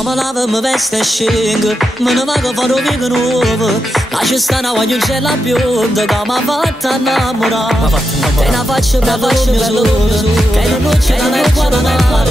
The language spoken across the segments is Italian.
mi lavo, mi veste e scengo Me ne vado un vigo nuovo Lascio stare a voglio un cielo a bionda Che mi ha fatto innamorare Che una faccia bella come sole Che non noce non è qua, non è qua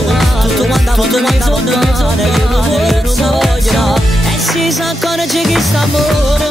Tutto quanto, tutto quanto mi zonne Io non voglio E si sa accorge che sta amore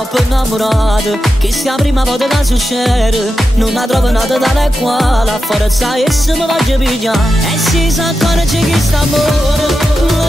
troppo innamorato. Che sia prima volta che succede Non la trovo nata tale quale A forza e se mi faccio pigliare. E si sa accorge che sta amore.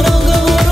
Rongo tutto che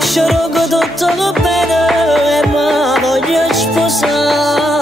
Sciorgo tutto lo bene e ma voglio sposare